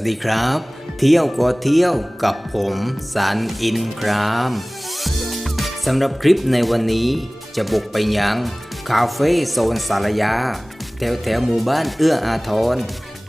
วัสดีครับ เที่ยวก็เที่ยวกับผมสันอินครามสำหรับคลิปในวันนี้จะบุกไปยัง คาเฟ่โซนสารยา แถวแถวหมู่บ้านเอื้ออาทร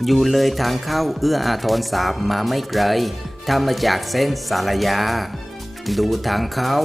อยู่เลยทางเข้าเอื้ออาทรสามมาไม่ไกลถ้ามาจากเส้นสารยา ดูทางเข้า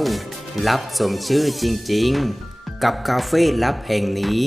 ลับสมชื่อจริงๆ กับคาเฟ่ลับแห่งนี้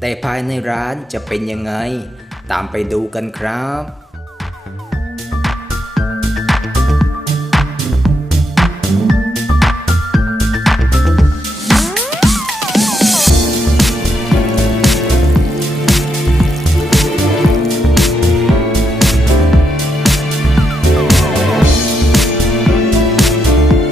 แต่ภายในร้านจะเป็นยังไง ตามไปดูกันครับ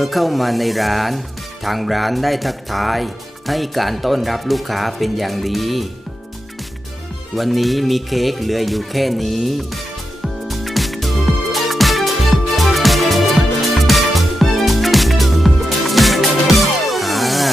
มื่อเข้ามาในร้าน ทางร้านได้ทักทาย ให้การต้อนรับลูกค้าเป็นอย่างดี วันนี้มีเค้กเหลืออยู่แค่นี้อา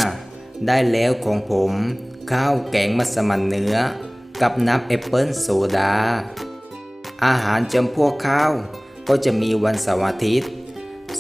ได้แล้วของผม ข้าวแกงมัสมั่นเนื้อ กับน้ำแอปเปิลโซดา อาหารจำพวกข้าว ก็จะมีวันเสาร์อาทิตย์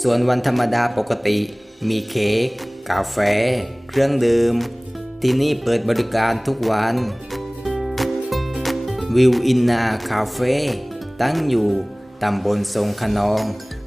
ส่วนวันธรรมดาปกติมีเค้กกาแฟ เครื่องดื่ม ที่นี่เปิดบริการทุกวันวิวอินนาคาเฟ่ตั้งอยู่ตำบลทรงขนอง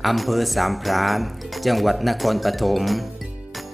อำเภอสามพราน จังหวัดนครปฐม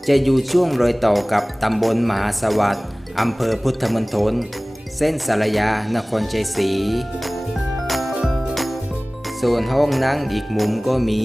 จะอยู่ช่วงรอยต่อกับตำบลมหาสวัสดิ์อำเภอพุทธมณฑลเส้นสารยานครชัยศรีส่วนห้องนั่งอีกมุมก็มี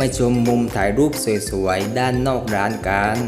มาชมมุมถ่ายรูปสวยๆ ด้านนอกร้านกัน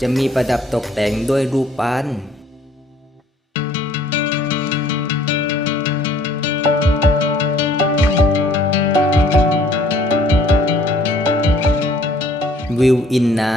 จะมีประดับตกแต่งด้วยรูปปั้นวิวอินนา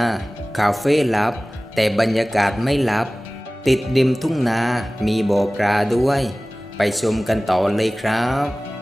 คาเฟ่ลับ แต่บรรยากาศไม่ลับ ติดริมทุ่งนา มีบ่อปลาด้วย ไปชมกันต่อเลยครับ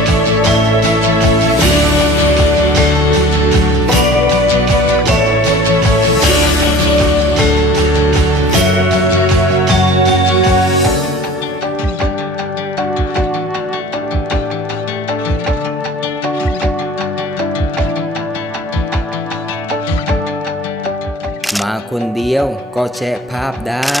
มาคนเดียวก็แชะภาพได้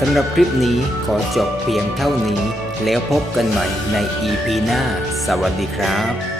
สำหรับคลิปนี้ขอจบเพียงเท่านี้ แล้วพบกันใหม่ใน EP หน้า สวัสดีครับ